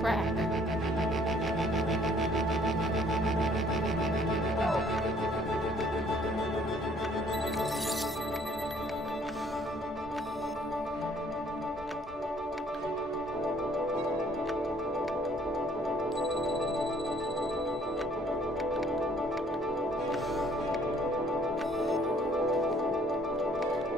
crack.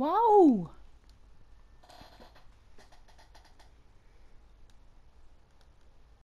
Wow!